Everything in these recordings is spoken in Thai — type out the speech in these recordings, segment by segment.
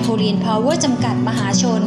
โพลีนพาวเวอร์จำกัดมหาชน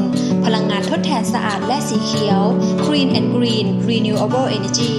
พลังงานทดแทนสะอาดและสีเขียว Clean and Green Renewable Energy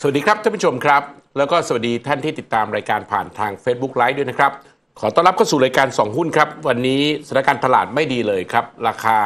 สวัสดีครับท่านผู้ชมครับ แล้วก็สวัสดีท่านที่ติดตามรายการผ่านทาง Facebook Live ด้วยนะครับ ขอต้อนรับเข้าสู่รายการ ส่องหุ้นครับ วันนี้สถานการณ์ตลาดไม่ดีเลยครับ ราคา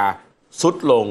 สุดลง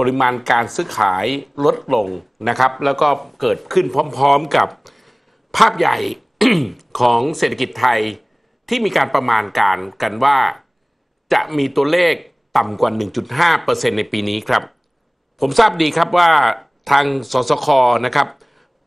ปริมาณการซื้อขายลดลงนะครับ แล้วก็เกิดขึ้นพร้อมๆกับภาพใหญ่ของเศรษฐกิจไทยที่มีการประมาณการกันว่าจะมีตัวเลขต่ำกว่า 1.5%ในปีนี้ครับ ผมทราบดีครับว่าทางสสคนะครับ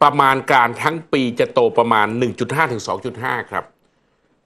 ประมาณการทั้งปีจะโตประมาณ 1.5 ถึง 2.5 ครับ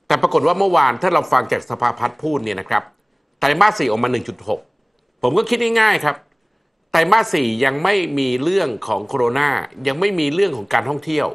แต่ปรากฏว่าเมื่อวานถ้าเราฟังจากสภาพัฒน์พูดเนี่ยนะครับไตรมาสสี่ออกมา 1.6 ผมก็คิดง่ายๆครับ ตรมาสสี่ยังไม่มีเรื่องของโคโรนายังไม่มีเรื่องของการท่องเที่ยว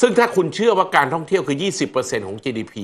ซึ่งถ้าคุณเชื่อว่าการท่องเที่ยวคือ 20%ของ GDP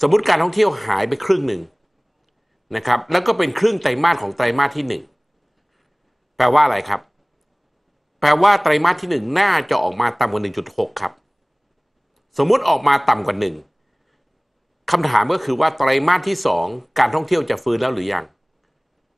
สมมติการท่องเที่ยวหายไปครึ่งหนึ่งนะครับ แล้วก็เป็นครึ่งไตรมาสของไตรมาสที่หนึ่งแปลว่าอะไรครับ แปลว่าไตรมาสที่หนึ่งน่าจะออกมาต่ำกว่า 1.6 ครับ สมมุติออกมาต่ำกว่าหนึ่งคำถามก็คือว่าไตรมาสที่สองการท่องเที่ยวจะฟื้นแล้วหรือยัง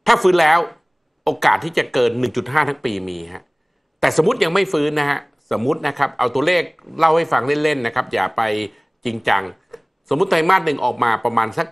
ถ้าฟื้นแล้ว โอกาสที่จะเกิน 1.5 ทั้งปีมีฮะแต่สมมติยังไม่ฟื้นนะฮะสมมตินะครับเอาตัวเลขเล่าให้ฟังเล่นๆนะครับอย่าไปจริงจัง สมมติไตรมาสหนึ่งออกมาประมาณสัก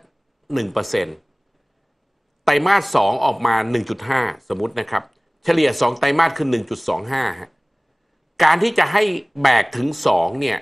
1%ไตรมาสสองออกมา 1.5 สมมตินะครับ เฉลี่ย 2 ไตรมาสคือ 1.25ฮะการที่จะให้แบกถึง 2 เนี่ย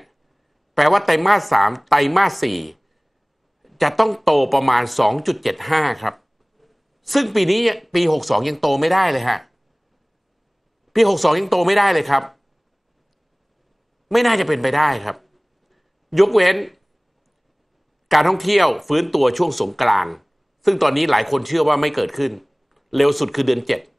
แปลว่าไตรมาส3ไตรมาส4จะต้องโตประมาณ 2.75 ครับ ซึ่งปีนี้ปี 62 ยังโตไม่ได้เลยฮะ ปี 62 ยังโตไม่ได้เลยครับ ไม่น่าจะเป็นไปได้ครับ ยกเว้น การท่องเที่ยวฟื้นตัวช่วงสงกรานต์ซึ่งตอนนี้หลายคนเชื่อว่าไม่เกิดขึ้น เร็วสุดคือเดือน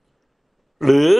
7 หรือ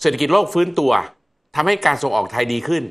เศรษฐกิจโลกฟื้นตัวทำให้การส่งออกไทยดีขึ้น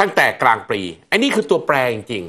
ตั้งแต่กลางปีไอันนี้คือตัวแปรจริง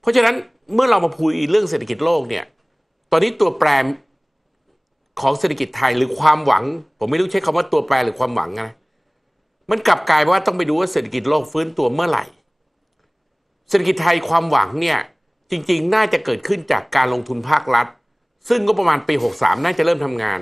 เพราะฉะนั้นเมื่อเรามาพูดเรื่องเศรษฐกิจโลกเนี่ย ตอนนี้ตัวแปรของเศรษฐกิจไทยหรือความหวัง ผมไม่รู้ใช้คำว่าตัวแปรหรือความหวังนะมันกลับกลายว่าต้องไปดูว่าเศรษฐกิจโลกฟื้นตัวเมื่อไหร่ เศรษฐกิจไทยความหวังเนี่ยจริง ๆ น่าจะเกิดขึ้นจากการลงทุนภาครัฐ ซึ่งก็ประมาณปี 63 น่าจะเริ่มทำงาน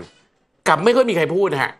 กลับไม่ค่อยมีใครพูดฮะ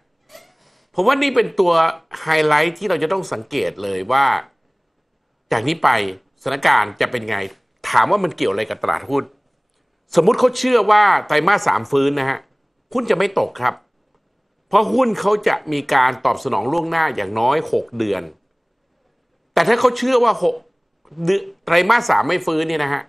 ผมว่านี่เป็นตัวไฮไลท์ที่เราจะต้องสังเกตเลยว่าจากนี้ไปสถานการณ์จะเป็นไง ถามว่ามันเกี่ยวอะไรกับตลาดหุ้น สมมุติเขาเชื่อว่าไตรมาสสามฟื้นนะฮะหุ้นจะไม่ตกครับ เพราะหุ้นเขาจะมีการตอบสนองล่วงหน้าอย่างน้อย 6 เดือน แต่ถ้าเขาเชื่อว่า6เดือนไตรมาสสามไม่ฟื้นเนี่ยนะฮะ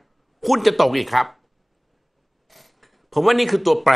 หุ้นจะตกอีกครับ ผมว่านี่คือตัวแปร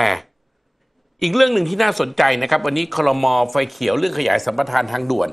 อีกเรื่องหนึ่งที่น่าสนใจนะครับ วันนี้คลมอไฟเขียวเรื่องขยายสัมปทานทางด่วน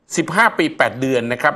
15 ปี 8 เดือนนะครับ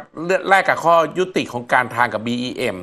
แลกกับข้อยุติของการทางกับ BEM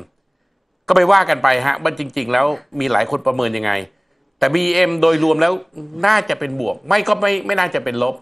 ก็ไปว่ากันไปฮะว่าจริง ๆ แล้วมีหลายคนประเมินยังไง แต่ BEM โดยรวมแล้วน่าจะเป็นบวก ไม่ก็ไม่ไม่น่าจะเป็นลบ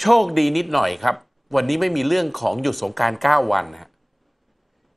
โชคดีนิดหน่อยครับ วันนี้ไม่มีเรื่องของหยุดสงการ9วันฮะ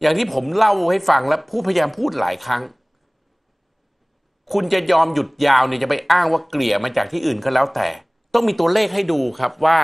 อย่างที่ผมเล่าให้ฟังและผู้พยายามพูดหลายครั้ง คุณจะยอมหยุดยาวเนี่ยจะไปอ้างว่าเกลี่ยมาจากที่อื่นก็แล้วแต่ ต้องมีตัวเลขให้ดูครับว่า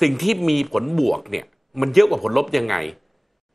สิ่งที่มีผลบวกเนี่ย มันเยอะกว่าผลลบยังไง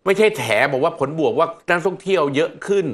ไม่ใช่แถบอกว่าผลบวกว่านักท่องเที่ยวเยอะขึ้น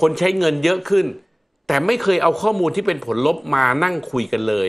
คนใช้เงินเยอะขึ้น แต่ไม่เคยเอาข้อมูลที่เป็นผลลบมานั่งคุยกันเลย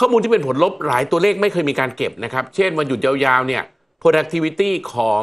ข้อมูลที่เป็นผลลบหลายตัวเลขไม่เคยมีการเก็บนะครับ เช่นวันหยุดยาวๆเนี่ย productivity ของ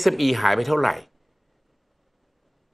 SME หายไปเท่าไหร่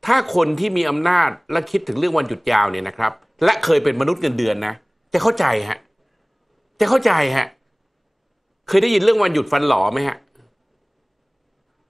ถ้าคนที่มีอำนาจและคิดถึงเรื่องวันหยุดยาวเนี่ยนะครับ และเคยเป็นมนุษย์เงินเดือนนะจะเข้าใจฮะจะเข้าใจฮะเคยได้ยินเรื่องวันหยุดฟันหลอไหมฮะ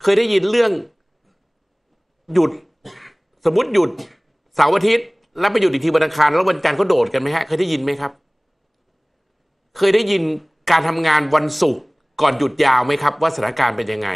เคยได้ยินเรื่องหยุด สมมติหยุดเสาร์อาทิตย์แล้วไปหยุดอีกทีวันอังคารแล้ววันจันทร์ก็โดดกันไหมฮะ เคยได้ยินไหมครับ เคยได้ยินการทำงานวันศุกร์ก่อนหยุดยาวไหมครับ ว่าสถานการณ์เป็นยังไง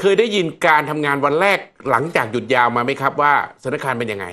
เคยได้ยินการทำงานวันแรกหลังจากหยุดยาวมาไหมครับ ว่าสถานการณ์เป็นยังไง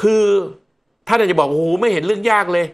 คือถ้านอาจจะบอกโอ้โหไม่เห็นเรื่องยากเลย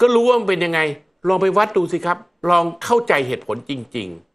ก็รู้ว่ามันเป็นยังไง ลองไปวัดดูสิครับ ลองเข้าใจเหตุผลจริง ๆ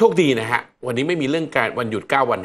โชคดีนะฮะ วันนี้ไม่มีเรื่องการวันหยุด 9 วัน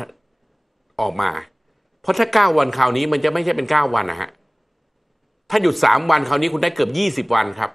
ออกมา เพราะถ้า 9 วันคราวนี้มันจะไม่ใช่เป็น 9 วันนะฮะ ถ้าหยุด 3 วันคราวนี้คุณได้เกือบ 20 วันครับ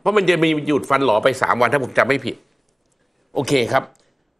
เพราะมันจะมีหยุดฟันหลอไปสามวันถ้าผมจำไม่ผิด โอเคครับ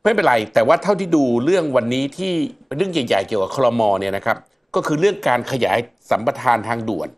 ไม่เป็นไร แต่ว่าเท่าที่ดูเรื่องวันนี้ที่เรื่องใหญ่ๆเกี่ยวกับคลมเนี่ยนะครับ ก็คือเรื่องการขยายสัมปทานทางด่วน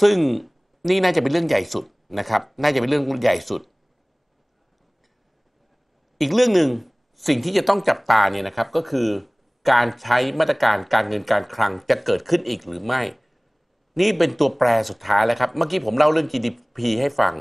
ซึ่งนี่น่าจะเป็นเรื่องใหญ่สุดนะครับ น่าจะเป็นเรื่องใหญ่สุด อีกเรื่องหนึ่งสิ่งที่จะต้องจับตาเนี่ยนะครับก็คือการใช้มาตรการการเงินการคลังจะเกิดขึ้นอีกหรือไม่ นี่เป็นตัวแปรสุดท้ายแล้วครับ เมื่อกี้ผมเล่าเรื่อง GDP ให้ฟัง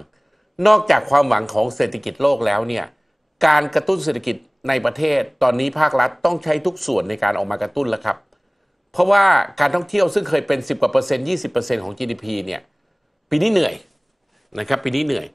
นอกจากความหวังของเศรษฐกิจโลกแล้วเนี่ยการกระตุ้นเศรษฐกิจในประเทศ ตอนนี้ภาครัฐต้องใช้ทุกส่วนในการออกมากระตุ้นแล้วครับ เพราะว่าการท่องเที่ยวซึ่งเคยเป็น 10กว่าเปอร์เซ็นต์20เปอร์เซ็นต์ของ GDP เนี่ยปีนี้เหนื่อยนะครับปีนี้เหนื่อย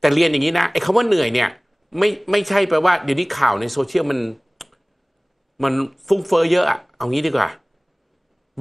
แต่เรียนอย่างนี้นะไอ้คำว่าเหนื่อยเนี่ย ไม่ไม่ใช่แปลว่าเดี๋ยวนี้ข่าวในโซเชียลมัน มันฟุ้งเฟ้อเยอะอะเอางี้ดีกว่า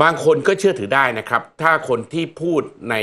บางคนก็เชื่อถือได้นะครับ ถ้าคนที่พูดใน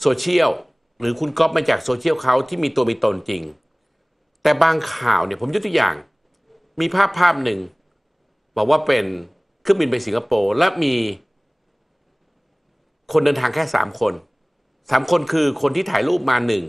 โซเชียลหรือคุณก๊อปมาจากโซเชียลเขาที่มีตัวมีตนจริง แต่บางข่าวเนี่ยผมยกตัวอย่าง มีภาพภาพหนึ่ง บอกว่าเป็นเครื่องบินไปสิงคโปร์และมีคนเดินทางแค่สามคนสามคนคือคนที่ถ่ายรูปมาหนึ่ง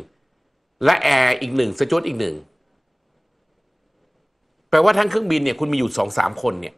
และแอร์อีกหนึ่งสจวตอีกหนึ่ง แปลว่าทั้งเครื่องบินเนี่ยคุณมีอยู่สองสามคนเนี่ย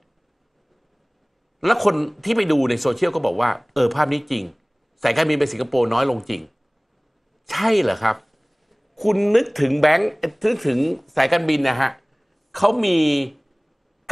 แล้วคนที่ไปดูในโซเชียลก็บอกว่า เออภาพนี้จริงสายการบินไปสิงคโปร์น้อยลงจริง ใช่เหรอครับ คุณนึกถึงแบงค์นึกถึงสายการบินนะฮะเขามี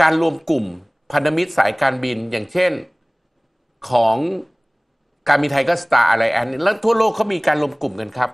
การรวมกลุ่มพันธมิตรสายการบินอย่างเช่นของการบินไทยก็ Star Alliance แล้วทั่วโลกเขามีการรวมกลุ่มกันครับ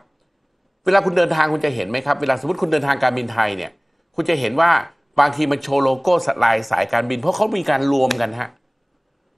เวลาคุณเดินทางคุณจะเห็นไหมครับ เวลาสมมติคุณเดินทางการบินไทยเนี่ย คุณจะเห็นว่า บางทีมันโชว์โลโก้หลายสายการบิน เพราะเขามีการรวมกันฮะ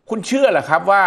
คุณเชื่อเหรอครับว่า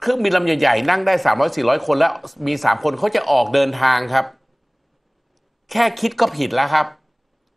เครื่องบินลำใหญ่ๆนั่งได้ 300 400 คนแล้วมีสามคนเขาจะออกเดินทางครับ แค่คิดก็ผิดแล้วครับ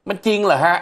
มันจริงเหรอฮะ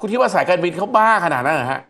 คุณคิดว่าสายการบินเขาบ้าขนาดนั้นเหรอฮะ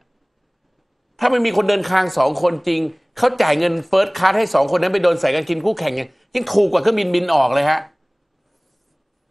ถ้าไม่มีคนเดินทางสองคนจริงเขาจ่ายเงินเฟิร์สคลาสให้สองคนนั้นไปโดนสายการกินคู่แข่งยังยังถูกกว่าเครื่องบินบินออกเลยฮะ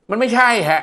มันไม่ใช่ฮะ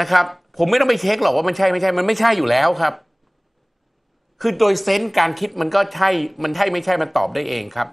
นะครับ ผมไม่ต้องไปเช็คหรอกว่ามันใช่ไม่ใช่มันไม่ใช่อยู่แล้วครับ คือโดยเซนส์การคิดมันก็ใช่ มันใช่ไม่ใช่มันตอบได้เองครับ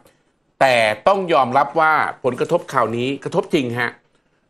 แต่ต้องยอมรับว่าผลกระทบข่าวนี้กระทบจริงฮะ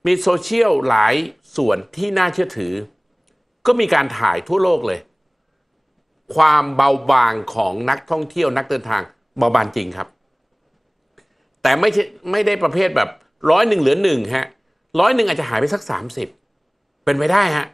มีโซเชียลหลายส่วนที่น่าเชื่อถือ ก็มีการถ่ายทั่วโลกเลย ความเบาบางของนักท่องเที่ยวนักเดินทางเบาบางจริงครับ แต่ไม่ใช่ไม่ได้ประเภทแบบร้อยหนึ่งเหลือหนึ่งฮะร้อยหนึ่งอาจจะหายไปสักสามสิบ เป็นไปได้ฮะ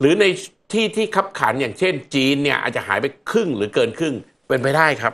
หรือในที่ที่ขับขันอย่างเช่น จีนเนี่ยอาจจะหายไปครึ่งหรือเกินครึ่ง เป็นไปได้ครับ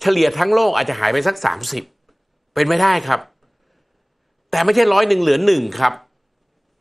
เฉลี่ยทั้งโลกอาจจะหายไปสักสามสิบเป็นไปได้ครับ แต่ไม่ใช่ร้อยหนึ่งเหลือหนึ่งครับ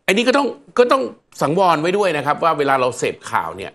อันนี้ก็ต้องก็ต้องสังวรไว้ด้วยนะครับ ว่าเวลาเราเสพข่าวเนี่ย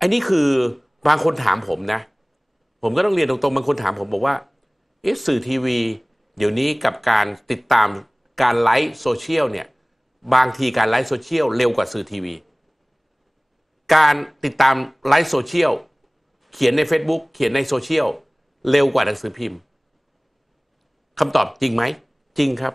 อันนี้คือบางคนถามผมนะ ผมก็ต้องเรียนตรงๆบางคนถามผมบอกว่าเอ๊ะสื่อทีวี เดี๋ยวนี้กับการติดตามการ live social เนี่ย บางทีการ live social เร็วกว่าสื่อทีวี การติดตาม live social เขียนใน Facebook เขียนในโซเชียลเร็วกว่าหนังสือพิมพ์คำตอบจริงไหม จริงครับ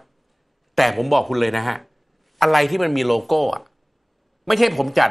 แต่ผมบอกคุณเลยนะฮะ อะไรที่มันมีโลโก้อะไม่ใช่ผมจัด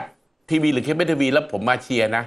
ทีวีหรือเคเบิลทีวีแล้วผมมาเชียร์นะ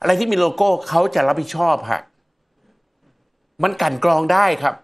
อะไรที่มีโลโก้เขาจะรับผิดชอบฮะมันกันกรองได้ครับ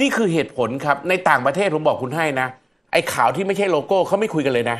นี่คือเหตุผลครับ ในต่างประเทศผมบอกคุณให้นะ ไอ้ข่าวที่ไม่ใช่โลโก้เขาไม่คุยกันเลยนะ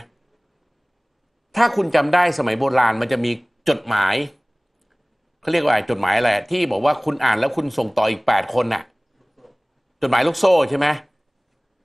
ถ้าคุณจำได้สมัยโบราณมันจะมีจดหมายเขาเรียกว่าอะไรจดหมายอะไรที่บอกว่าคุณอ่านแล้วคุณส่งต่ออีกแปดคนน่ะ จดหมายลูกโซ่ใช่ไหม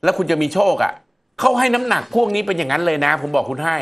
แล้วคุณจะมีโชคอะ่ะเขาให้น้ำหนักพวกนี้เป็นอย่างนั้นเลยนะ ผมบอกคุณให้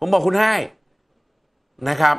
ผมบอกคุณให้นะครับ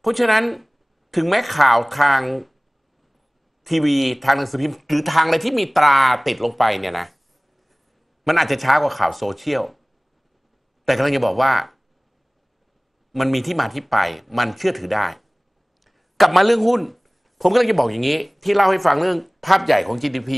เพราะฉะนั้นถึงแม้ข่าวทางทีวีทางหนังสือพิมพ์หรือทางอะไรที่มีตราติดลงไปเนี่ยนะ มันอาจจะช้ากว่าข่าวโซเชียล แต่กำลังจะบอกว่า มันมีที่มาที่ไป มันเชื่อถือได้ กลับมาเรื่องหุ้น ผมก็เลยจะบอกอย่างนี้ ที่เล่าให้ฟังเรื่องภาพใหญ่ของ GDP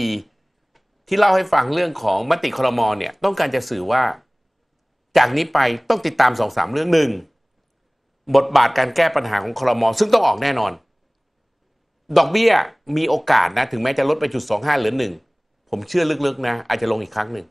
ที่เล่าให้ฟังเรื่องของมติครมเนี่ย ต้องการจะสื่อว่า จากนี้ไปต้องติดตามสองสามเรื่องหนึ่งบทบาทการแก้ปัญหาของครมซึ่งต้องออกแน่นอน ดอกเบี้ยมีโอกาสนะ ถึงแม้จะลดไปจุดสองห้าเหลือหนึ่งผมเชื่อลึกๆนะ อาจจะลงอีกครั้งหนึ่ง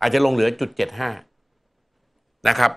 อาจจะลงเหลือจุดเจ็ดห้านะครับ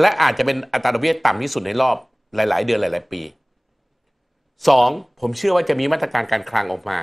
และอาจจะเป็นอัตราดอกเบี้ยต่ำที่สุดในรอบหลาย ๆ เดือนหลาย ๆ ปีสองผมเชื่อว่าจะมีมาตรการการคลังออกมา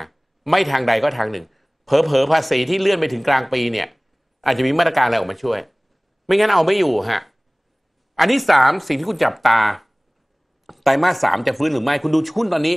ไม่ทางใดก็ทางหนึ่งเผลอๆภาษีที่เลื่อนไปถึงกลางปีเนี่ย อาจจะมีมาตรการอะไรออกมาช่วย ไม่งั้นเอาไม่อยู่ฮะอันที่สามสิ่งที่คุณจับตาไตรมาสสามจะฟื้นหรือไม่คุณดูหุ้นตอนนี้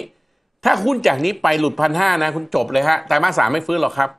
ถ้าหุ้นจากนี้ไปหลุดพันห้านะ คุณจบเลยฮะไตรมาสสามไม่ฟื้นหรอกครับ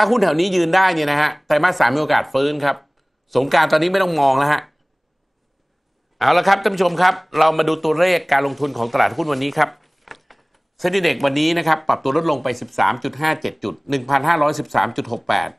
ถ้าหุ้นแถวนี้ยืนได้เนี่ยนะฮะไตรมาสสามมีโอกาสฟื้นครับ สงการตอนนี้ไม่ต้องมองแล้วฮะเอาละครับท่านผู้ชมครับ เรามาดูตัวเลขการลงทุนของตลาดหุ้นวันนี้ครับSET Index วันนี้นะครับ ปรับตัวลดลงไป 13.57 จุด 1,513.68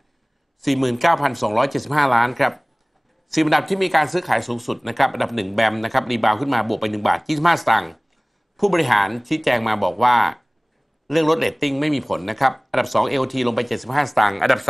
49,275 ล้านครับสิบอันดับที่มีการซื้อขายสูงสุดนะครับอันดับ1 BAM นะครับ rebound ขึ้นมาบวกไป 1 บาท 25 สตางค์ผู้บริหารชี้แจงมาบอกว่า เรื่องลดเรตติ้งไม่มีผลนะครับ อันดับ2 AOT ลงไป 75 สตางค์ อันดับ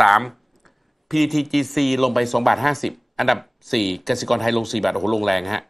3 PTTGC ลงไป2บาท50 อันดับ 4กสิกรไทยลง 4 บาท โอ้โห ลงแรงฮะ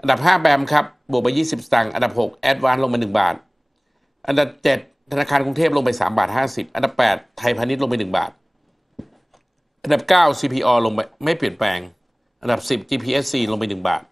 อันดับ 5 แบมครับ บวกไป 20 สตางค์ อันดับ 6 แอดวานลงไป1บาท อันดับ 7 ธนาคารกรุงเทพลงไป 3 บาท 50 อันดับ 8 ไทยพาณิชย์ลงไป 1 บาท อันดับ 9 CPO ลงไปไม่เปลี่ยนแปลง อันดับ 10 GPSC ลงไป 1 บาท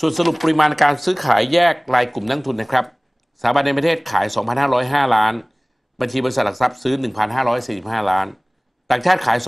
ส่วนสรุปปริมาณการซื้อขายแยกรายกลุ่มนักทุนนะครับ สถาบันในประเทศขาย 2,505 ล้าน บัญชีบริษัทหลักทรัพย์ซื้อ 1,545 ล้าน ต่างชาติขาย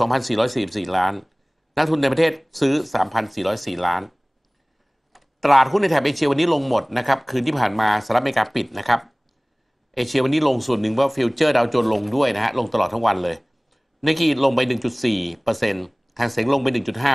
2,444 ล้าน นักลงทุนในประเทศซื้อ 3,404 ล้าน ตลาดหุ้นในแถบเอเชียวันนี้ลงหมดนะครับ คืนที่ผ่านมาสหรัฐอเมริกาปิดนะครับ เอเชียวันนี้ลงส่วนหนึ่งเพราะ future ดาวโจนส์ลงด้วยนะฮะ ลงตลอดทั้งวันเลยนิกเคอิลงไป 1.4%ฮั่งเส็งลงไป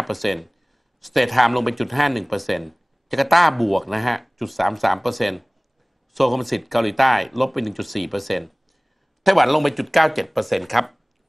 1.5% Straits Times ลงไป 0.51%จาการ์ตาบวกนะฮะ 0.33% โซล Composite เกาหลีใต้ลบไป 1.4%ไต้หวันลงไป 0.97%ครับ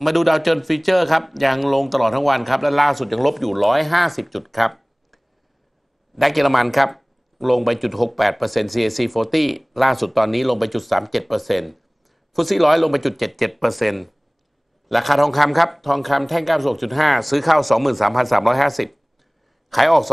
มาดูดาวโจนส์ฟิวเจอร์ครับ ยังลงตลอดทั้งวันครับ และล่าสุดยังลบอยู่ 150 จุดครับได้เยอรมันครับ ลงไปจุด68% CAC 40 ล่าสุดตอนนี้ลงไปจุด37%ฟุตซี่ร้อยลงไปจุด77%ราคาทองคำครับ ทองคำแท่ง96.5 ซื้อเข้า 23,350 ขายออก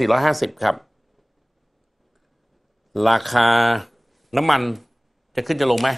23,450 ครับ ราคา น้ำมันจะขึ้นจะลงไหม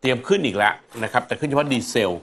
เตรียมขึ้นอีกแล้วนะครับ แต่ขึ้นเฉพาะดีเซล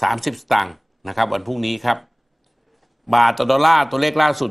30 สตางค์นะครับ วันพรุ่งนี้ครับ บาทต่อดอลลาร์ตัวเลขล่าสุด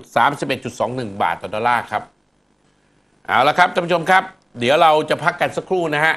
31.21 บาทต่อดอลลาร์ครับเอาละครับท่านผู้ชมครับ เดี๋ยวเราจะพักกันสักครู่นะฮะ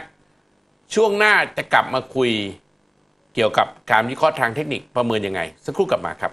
ช่วงหน้าจะกลับมาคุยเกี่ยวกับการวิเคราะห์ทางเทคนิคประเมินยังไง สักครู่กลับมาครับ